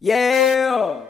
Yeah.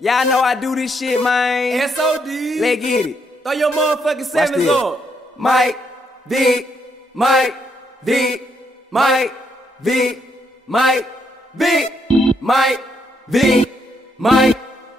Y'all know I do this shit, man. SOD. Let's get it. Throw your motherfucking sevens up. Mike, Vick, Mike, Vick, Mike, Vick, Mike, Vick, Mike, Vick, Mike,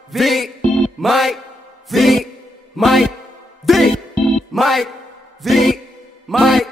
Vick, Mike, Vick, Mike, Vick, Mike, Vick, Mike,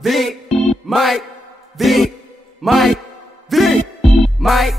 Vick, Mike, Vick, Mike, Vick, Mike,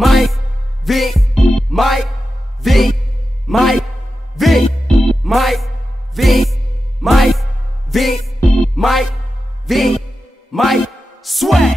Mike, Vick, Mike, Vick, Mike, Vick, Mike, Vick, Mike, Vick, Mike, Vick, Mike, swag.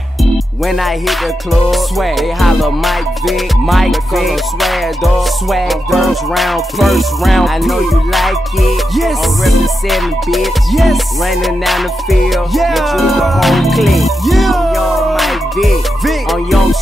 When I hit the club, swag. They holler Mike Vick, Mike Vick, swag dog, swag dog. first round, first round. I know you like it. Yes. I'm representing, bitch. Yes. Running down the field. Yeah. You the whole clique.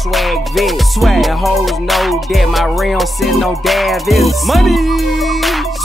Swag Vic. Swag. And hoes know that my rim sitting on Davis. Money.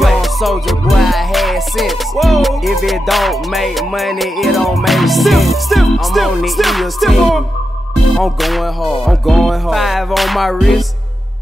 Young Soulja, Boy, I had sense. Whoa. If it don't make money, it don't make Stiff, sense. stiff, I'm stiff, on the stiff, team. on. I'm going hard. I'm going hard. Five on my wrist.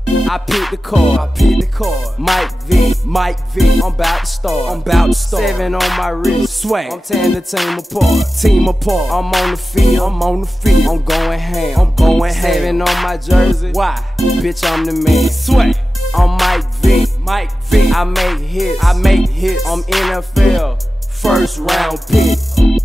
I pick the card. I pick the card. Mike Vick. Mike Vick. I'm about to start. I'm about to start. Seven on my wrist. Swag. I'm tearing the team apart. Team apart. I'm on the field. I'm on the field. I'm going ham. I'm going ham. Seven on my jersey. Why? Bitch, I'm the man. Swag. I'm Mike Vick. Mike Vick. I make hits. I make hits. I'm NFL. First round pick.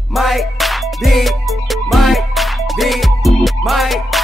Mike Vick. Mike Vick. Mike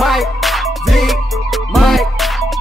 Mike Vick. Mike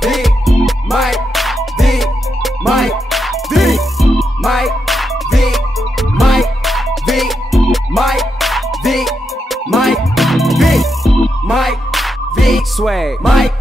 Vick. Mike Vick. Mike Vick. Mike Vick. Mike Vick. Mike Vick. Mike Vick. Mike Vick. Swag. Mike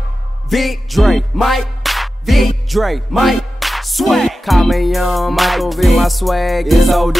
Vick. Drake. Mike Vick. Drake. Mike Swag. Call me young Michael Vick. My swag is OD.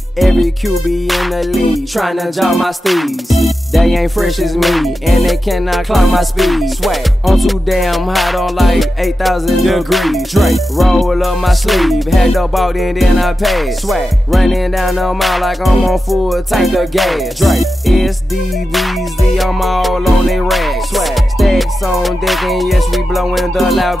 Every QB in the league tryna jog my steeds. They ain't fresh as me, and they cannot climb my speed. Swag. I'm too damn hot on like 8,000 degrees. Drake. Roll up my sleeve, had the bought and then I pass. Swag. Running down the mile like I'm on full tank of gas. Drake. SDVZ, I'm all on the rag. Swag. Stacks on deck and yes, we blowing the loud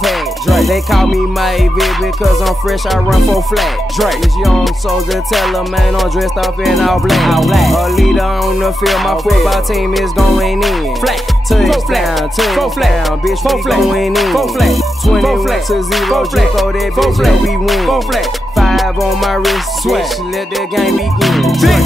pad. Drake. They call me Mike Vick because I'm fresh, I run for flat. Drake. This young soldier tell a man I'm dressed up in all black. All black. A leader on the field, my football team is going in. Flat. Touchdown, Four flat. touchdown, bitch, Four we flat. going in. Four flat. 21 Four flat. to 0, Four flat. Draco, that Four bitch, flat. we win. Four flat. Five on my wrist, switch, let the game begin. Vick.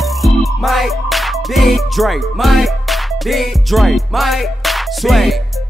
Mike, Big Drake, Mike, Big Drake, Mike, Swag,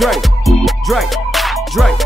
Drake, Drake, Drake,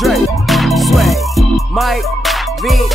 Drake, Swag, Mike, Big,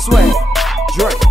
Swag, Drake.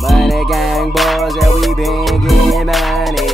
Money gang boys, yeah, we been getting money.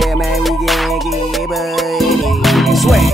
Yeah, man, we can get money. Swag.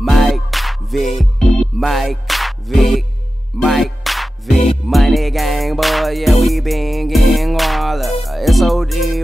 Mike, Vick, Mike, Vick, Mike, Vick. Money gang boy, yeah, we been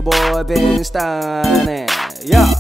boy been stunning. Yeah.